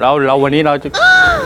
เราเราวันนี้เราจะ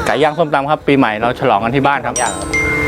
ไก่ย่างส้มตำครับ ปีใหม่เราฉลองกันที่บ้านครับอย่าง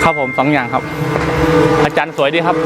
ครับผมสองอย่างครับอาจารย์สวยดีครับ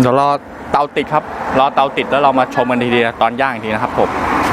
เดี๋ยวรอเตาติดครับ รอเตาติดแล้วเรามาชมกันทีเดียวตอนย่างอีกทีนะครับผม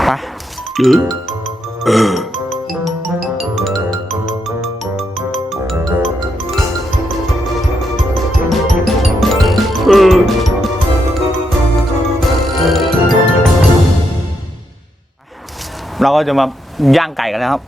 ไปเราก็จะมาย่างไก่กันนะครับ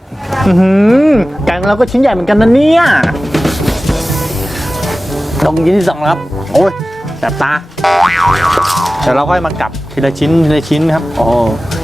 อื้อหือไก่ของเราก็ชิ้นใหญ่เหมือนกันนะเนี่ยตรงชิ้นที่สองแล้วครับ โอ้ยแสบตาเดี๋ยวเราค่อยมากลับทีละชิ้นทีละชิ้นครับ โอ้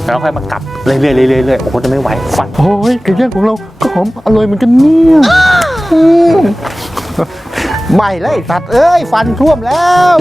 แล้วเราค่อยมากลับเรื่อยๆเรื่อยๆเรื่อยๆโอ้โหจะไม่ไหวฟันโอ้ยไก่ย่างของเราก็หอมอร่อยเหมือนกันเนี่ยอืมไม่แล้วไอ้สัตว์เอ้ย ฟันท่วมแล้ว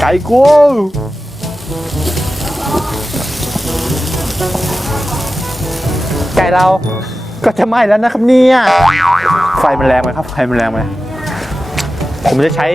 ไก่กู ไก่เราก็จะไหม้แล้วนะครับเนี่ยไฟมันแรงไหมครับไฟมันแรงไหมผมจะใช้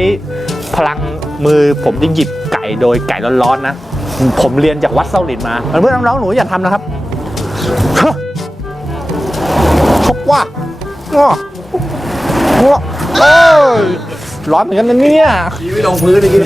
พลังมือผมจะหยิบไก่โดยไก่ร้อนๆนะ ผมเรียนจากวัดเซาหลินมาเพื่อนๆน้องๆหนูอย่าทำนะครับครบว่าง้อง้อเอ้ยร้อนเหมือนกันนะเนี่ยไม่ลงพื้นเลยกิน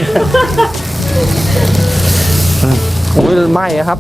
โอ้ยไหม้อะครับ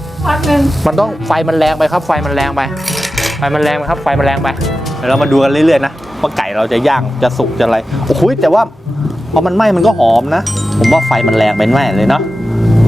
มันต้องไฟมันแรงไปครับ ไฟมันแรงไป ไฟมันแรงไปครับไฟมันแรงไปเดี๋ยวเรามาดูกันเรื่อยๆนะว่าไก่เราจะย่างจะสุกจะอะไรโอ้โหแต่ว่าพอมันไหม้มันก็หอมนะ ผมว่าไฟมันแรงไปแน่เลยเนาะ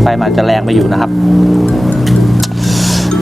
ไฟมันจะแรงไปอยู่นะครับ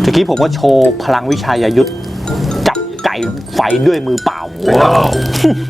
ตะกี้ผมก็โชว์พลังวิชายายุทธจับไก่ไฟด้วยมือเปล่า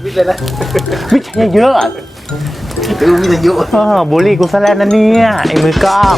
มิดเลยนะวิชายเยอะอะดูวิทยุอ้าวบูลลี่กูซะแล้วนะเนี่ยไอ้มือกล้อง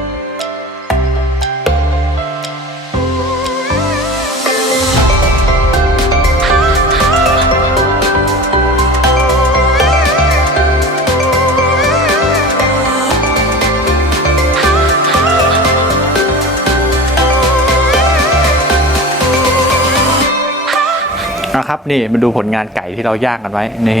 นะครับนี่มาดูผลงานไก่ที่เราย่างกันไว้นี่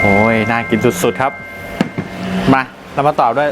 โอ้ยน่ากินสุดๆครับ มาเรามาต่อด้วย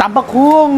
ตำปะคุง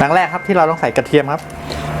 ครั้งแรกครับที่เราต้องใส่กระเทียมครับ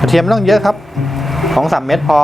กระเทียมไม่ต้องเยอะครับของสามเม็ดพอ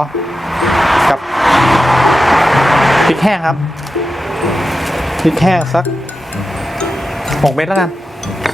กับพริกแห้งครับพริกแห้งสักหกเม็ดแล้วกัน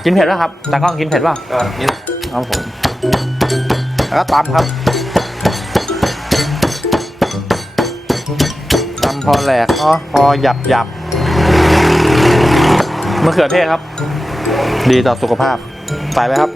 กินเผ็ดแล้วครับตากล้องกินเผ็ดเปล่าก็นี่ครับผม แล้วก็ตำครับตำพอแหลกเนาะพอหยับหยับมะเขือเทศครับ ดีต่อสุขภาพใส่ไปครับ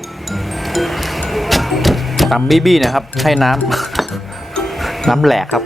ตำบี้ๆหนะครับ ให้น้ำน้ำแหลกครับ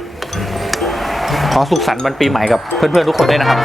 ขอสุขสันต์วันปีใหม่กับเพื่อนๆทุกคนด้วยนะครับ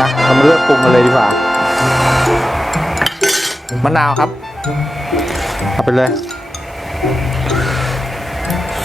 นะเรามาเลือกปรุงกันเลยดีกว่ามะนาวครับเอาไปเลย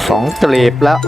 สองกลีบแล้ว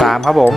สามครับผม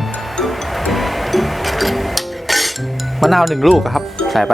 มะนาวหนึ่งลูกครับ ใส่ไป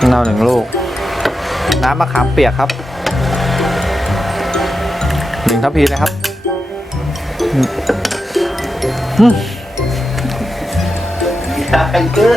มะนาวหนึ่งลูก น้ำมะขามเปียกครับหนึ่งทัพพีนะครับไอ้เยอ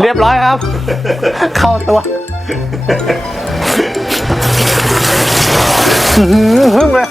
เรียบร้อยครับ เข้าตัวอื้อหือหึ่งเลย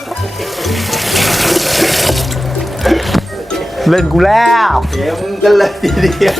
เล่นกูแล้วเข็มกันเลยทีเดียว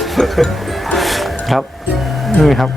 ครับนี่ครับ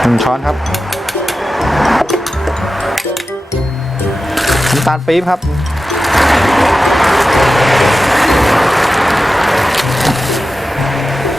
หนึ่งช้อนครับน้ำตาลปี๊บครับ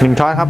หนึ่งช้อนครับ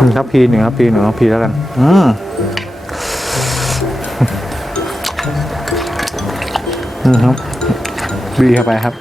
หนึ่งครับพีหนึ่งครับพีหนึ่งครับพีแล้วกัน อืมอืมครับบีเข้าไปครับ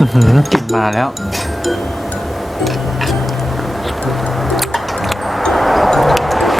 อื้อหือกลิ่นมาแล้ว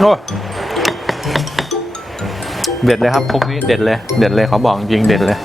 โอ้เด็ดเลยครับพวกนี้เด็ดเลย เด็ดเลยเขาบอกจริงเด็ดเลย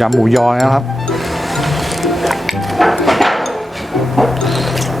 ยำหมูยอนะครับ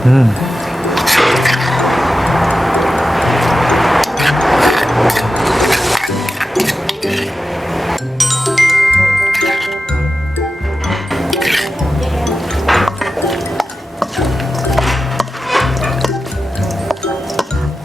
อืม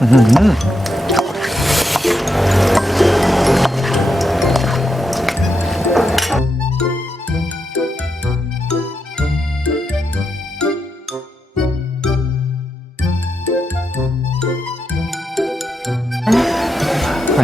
อัน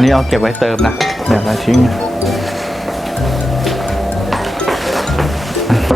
นี้เอาเก็บไว้เติมนะเดี๋ยวมาชิ้น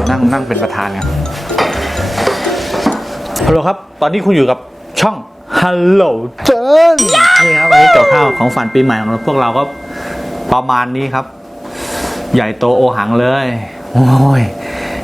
นั่งนั่งเป็นประธานกันฮัลโหลครับ ตอนนี้คุณอยู่กับช่อง ฮัลโหลเจนนี่ครับวันนี้เกี่ยวข้าวของฝันปีใหม่ของเราพวกเราก็ประมาณนี้ครับ ใหญ่โตโอหังเลย โอ้ย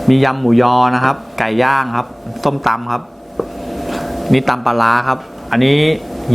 มียำหมูยอนะครับ ไก่ย่างครับ ส้มตำครับ นี่ตำปลาร้าครับ อันนี้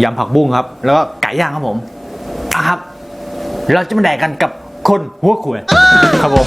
ยำผักบุ้งครับ แล้วก็ไก่ย่างครับผมอะครับ เราจะมาแดกกันกับคนหัวขวยครับผม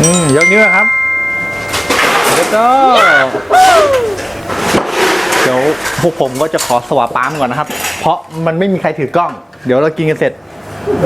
อืมยกนิ้วครับเดี๋ยวก็เดี๋ยวพวกผมก็จะขอสวาปามก่อนนะครับ เพราะมันไม่มีใครถือกล้อง เดี๋ยวเรากินกันเสร็จ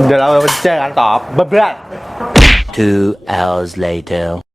เดี๋ยวเราเจอกันต่อเพื่อน Two hours later. ๆ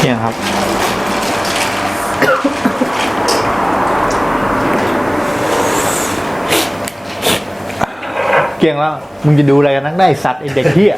เนี่ยครับ เกี่ยงแล้ว มึงจะดูอะไรกันนักได้สัตว์ไอเด็กเฮีย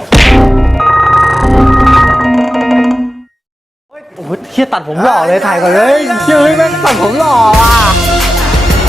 เฮียตัดผมหล่อเลยถ่ายก่อนเลยเชื่อแม่งตัดผมหล่ออะ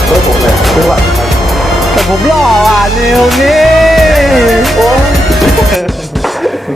เฮ้ยผมเลยคือว่าตัดผมหล่ออะนิวนี่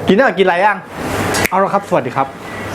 กินน่ะกินอะไรยังเอาละครับสวัสดีครับ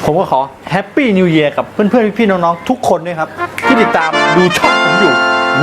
ผมก็ขอแฮปปี้นิว e ย r กับเพื่อนๆพี่ๆน้องๆทุกคนด้วยครับ ที่ติดตามดูช่องผมอยู่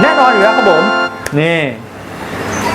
แน่นอนอยู่แล้วครับผมนี่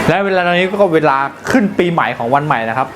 และเวลาตอนนี้ก็เวลาขึ้นปีใหม่ของวันใหม่นะครับ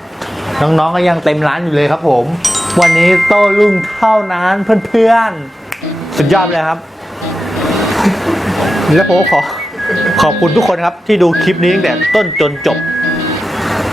น้องๆก็ยังเต็มร้านอยู่เลยครับผม วันนี้โต้รุ่งเท่านั้นเพื่อนๆ สุดยอดเลยครับ และผมขอขอบคุณทุกคนครับที่ดูคลิปนี้ตั้งแต่ต้นจนจบ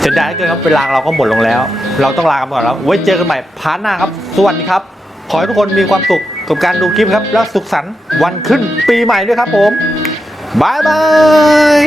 เสียดายเหลือเกินครับเวลาเราก็หมดลงแล้ว เราต้องลากันก่อนแล้วไว้เจอกันใหม่พาร์ทหน้าครับ สวัสดีครับ ขอให้ทุกคนมีความสุขกับการดูคลิปครับ แล้วสุขสันต์วันขึ้นปีใหม่ด้วยครับผมบายบาย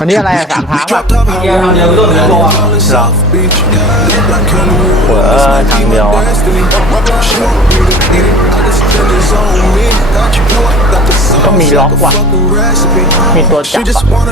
อันนี้อะไรอะสามทางแบบเดียวทางเดียวต้นเดียวตัวหรอเออทางเดียวก็มีล็อกว่ะ มีตัวจับอะ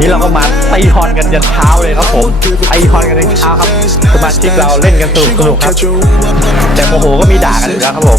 นี่เราก็มาตีฮอนกันยันเช้าเลยครับผมตีฮอนกันยันเช้าครับสมาชิกเราเล่นกันสนุกสนุกครับ แต่โมโหก็มีด่ากันอยู่แล้วครับผม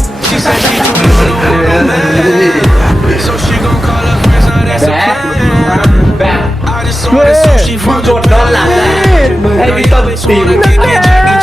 ให้พี่ต้นตีมได้ได้เนี่ย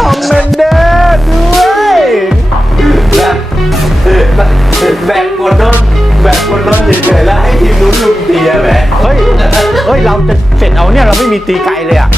คอมเมนเดอร์ด้วยแบบแบบกดนอนแบบกดนอนเฉยๆแล้วให้ทีมนู้นลุมตีอะแหมเฮ้ยเฮ้ยเราจะเสร็จเอาเนี่ยเราไม่มีตีไกลเลยอะ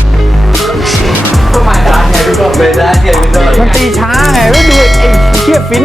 ก็มาได้ไงพี่ต้นไม่ได้ไงพี่ต้นมันตีช้าไงไม่ดูไอ้เชี่ยฟิน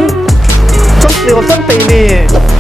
ส้นเตียวส้นตีนี่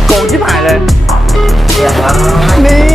โกงที่หายเลยนี่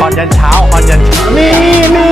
ฮอนยันเช้าฮอนยันเช้านี่นี่